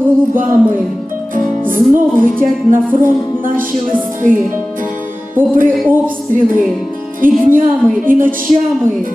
голубами знов летять на фронт наші листи, попри обстріли і днями, і ночами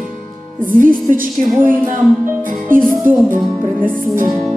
звісточки воїнам із дому принесли.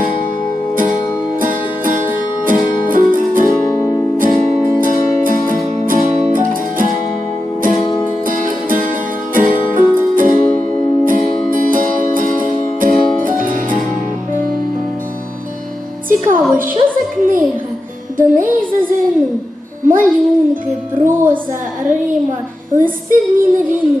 Цікаво, що за книга? До неї зазирну. Малюнки, проза, рима, листи в ній на війну.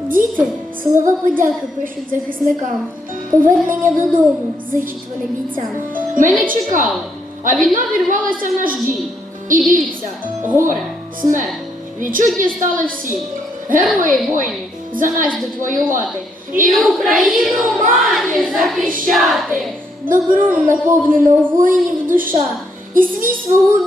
Діти слова подяки пишуть захисникам. Повернення додому зичать вони бійцям. Ми не чекали, а війна вірвалася в наш дім. І дивіться, горе, смерть, відчутні стали всі. Герої воїни за нас йдуть воювати. І Україну має захищати. Добром наповнена у воїнів душа, і свій свого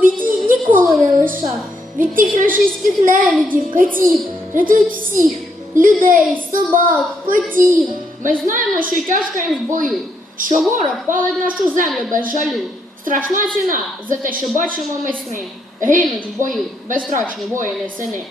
біді ніколи не лиша. Від тих рашистських нелюдів, катів, рятують всіх людей, собак, котів. Ми знаємо, що тяжко їм в бою, що ворог палить нашу землю без жалю. Страшна ціна за те, що бачимо ми сни. Гинуть в бою безстрашні воїни сини.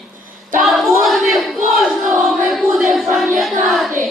Та подвиг кожного ми будемо пам'ятати,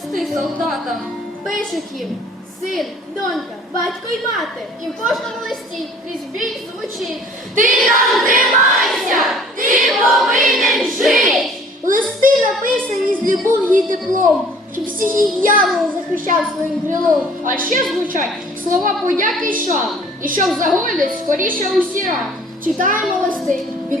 листи солдатам. Пишуть їм син, донька, батько й мати. І в кожному листі крізь біль звучить. Ти там тримайся, ти повинен жити. Листи написані з любов'ю і теплом, щоб всіх їх явно захищав своїм крилом. А ще звучать слова подяки й шани, і щоб загоїлись скоріше усі рани. Читаємо листи від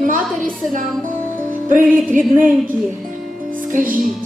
матері синам. Привіт, рідненькі, скажіть,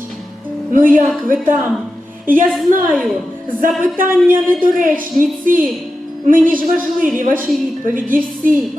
ну як ви там? Я знаю, запитання недоречні ці, мені ж важливі ваші відповіді всі.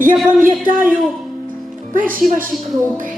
Я пам'ятаю перші ваші кроки,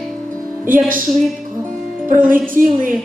як швидко пролетіли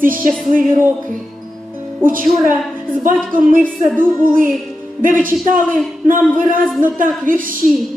ці щасливі роки. Учора з батьком ми в саду були, де ви читали нам виразно так вірші.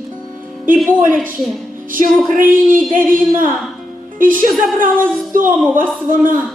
І боляче, що в Україні йде війна, і що забрала з дому вас вона.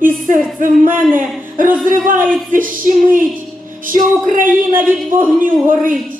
І серце в мене розривається щемить, що Україна від вогню горить.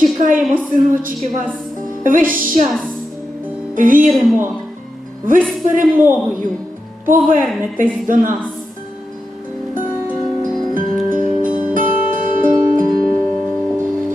Чекаємо, синочки, вас весь час. Віримо, ви з перемогою повернетесь до нас.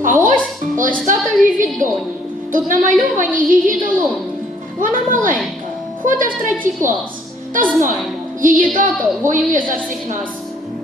А ось листатові від доні. Тут намальовані її долоні. Вона маленька, ходить в третій клас. Та знаємо, її тато воює за всіх нас.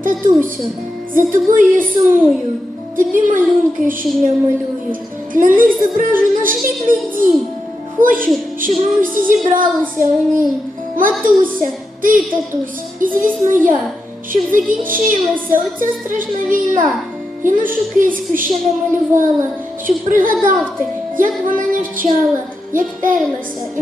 Татусю, за тобою я сумую, тобі малюнки щодня малюю. На них зображую наш рідний дім. Хочу, щоб ми всі зібралися у нім. Матуся, ти, татусь, і звісно я, щоб закінчилася оця страшна війна. І нашу киську ще намалювала, щоб пригадав ти, як вона навчала, як терлася і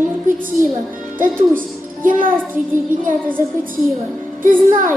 муркотіла. Татусь, я настрій твій підняти захотіла. Ти знай,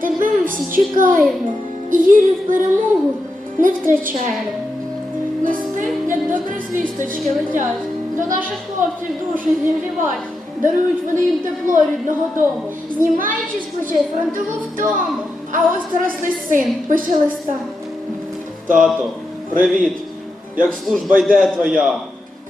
тебе ми всі чекаємо і віри в перемогу не втрачаємо. Листи як добрі звісточки летять, до наших хлопців душі зігрівать, дарують вони їм тепло рідного дому. Знімаючи з плечей фронтову втому. А ось дорослий син пише листа. Тато, привіт! Як служба йде твоя?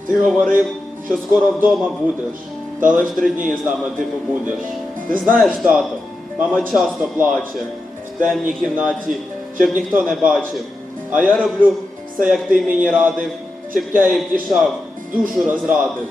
Ти говорив, що скоро вдома будеш, та лиш три дні з нами ти побудеш. Ти знаєш, тато, мама часто плаче в темній кімнаті, щоб ніхто не бачив. А я роблю все, як ти мені радив, щоб я її втішав, душу розрадив.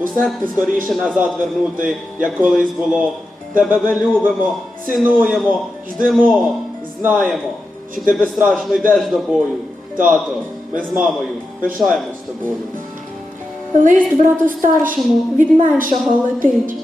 Усе ти скоріше назад вернути, як колись було. Тебе ми любимо, цінуємо, ждемо, знаємо, що ти безстрашно йдеш до бою. Тато, ми з мамою пишаємось тобою. Лист брату старшому від меншого летить.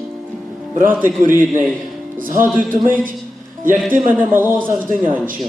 Братику рідний, згадуй ту мить, як ти мене малого завжди нянчив,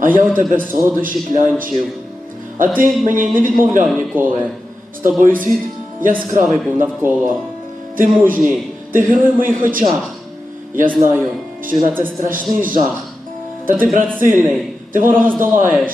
а я у тебе солодощі клянчив. А ти мені не відмовляв ніколи. З тобою світ яскравий був навколо. Ти мужній, ти герой в моїх очах. Я знаю, що на це страшний жах. Та ти, брат, сильний, ти ворога здолаєш,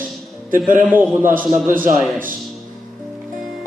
ти перемогу нашу наближаєш.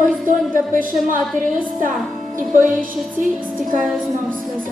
Ось донька пише матері листа, і по її щоці стікає знов сльоза.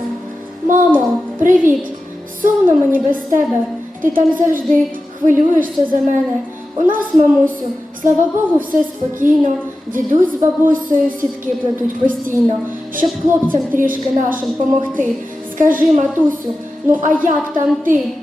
Мамо, привіт! Сумно мені без тебе. Ти там завжди хвилюєшся за мене. У нас, мамусю, слава Богу, все спокійно. Дідусь з бабусею сітки плетуть постійно, щоб хлопцям трішки нашим помогти. Скажи, матусю, ну а як там ти?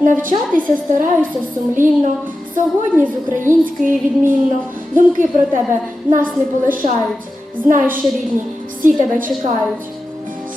Навчатися стараюся сумлінно, сьогодні з української відмінно. Думки про тебе нас не полишають. Знай, що рідні, всі тебе чекають.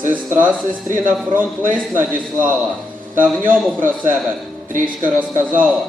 Сестра сестрі на фронт лист надіслала, та в ньому про себе трішки розказала.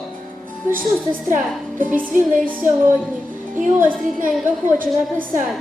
Пишу, сестра, тобі свій лист сьогодні. І ось рідненько хочу написати.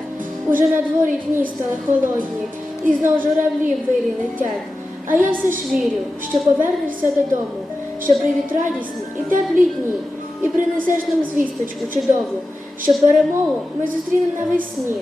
Уже на дворі дні стали холодні, і знов журавлі в вирі летять. А я все ж вірю, що повернешся додому, що привіт радісні і теплі дні, і принесеш нам звісточку чудову, що перемогу ми зустрінемо навесні.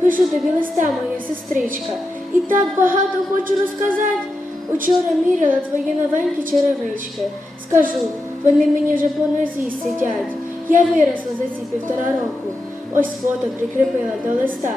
Пишу тобі листа, моя сестричка, і так багато хочу розказати. Учора міряла твої новенькі черевички. Скажу, вони мені вже по нозі сидять. Я виросла за ці півтора року. Ось фото прикріпила до листа,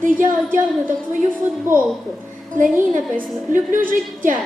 де я одягнута твою футболку. На ній написано Люблю життя.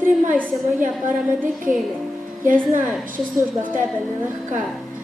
Тримайся, моя парамедикине. Я знаю, що служба в тебе нелегка.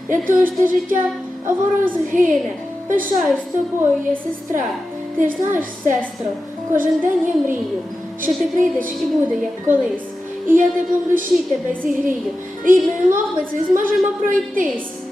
Рятуєш ти життя, а ворог згине. Пишаюсь тобою, я сестра. Ти ж знаєш, сестро, кожен день я мрію, що ти прийдеш і буде, як колись. І я теплом душі тебе зігрію. Рідною лохвицею зможемо пройтись.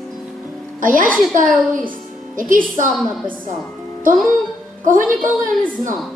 А я читаю лист, який сам написав, тому, кого ніколи не знав.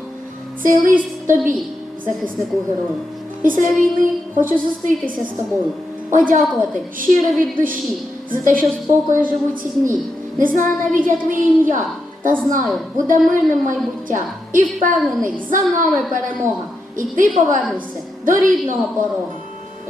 Цей лист тобі, захиснику герою. Після війни хочу зустрітися з тобою, подякувати щиро від душі за те, що в спокої живуть ці дні. Не знаю навіть я твоє ім'я, та знаю, буде мирним майбуття. І впевнений, за нами перемога. І ти повернешся до рідного порога.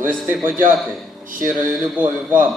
Листи подяки щирою любов'ю вам,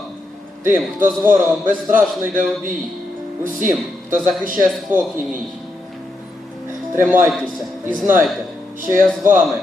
тим, хто з ворогом безстрашно йде у бій, усім, хто захищає спокій мій. Тримайтеся і знайте, що я з вами,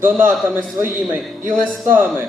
донатами своїми і листами.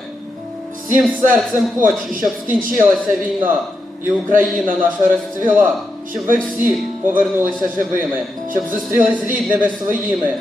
Всім серцем хочу, щоб скінчилася війна, і Україна наша розцвіла, щоб ви всі повернулися живими, щоб зустрілись з рідними своїми.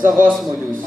За вас молюсь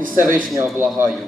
і Всевишнього благаю,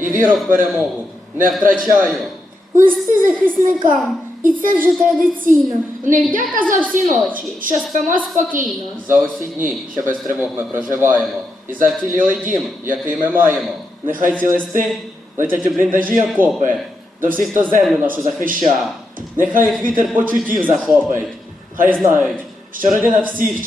і віру в перемогу не втрачаю. Листи захисникам, і це вже традиційно. Них за всі ночі, що спимо спокійно. За усі дні, що без тривог ми проживаємо, і за вцілілий дім, який ми маємо. Нехай ці листи летять у бліндажі окопи до всіх, хто землю нашу захища. Нехай їх вітер почуттів захопить. Хай знають, що родина всіх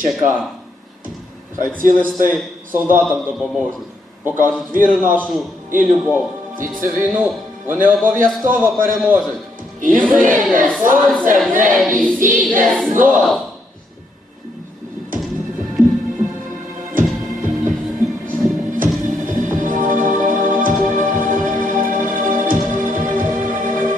чека. Хай ці листи солдатам допоможуть, покажуть віру нашу і любов. І цю війну вони обов'язково переможуть. І Мирне сонце в небі зійде знов.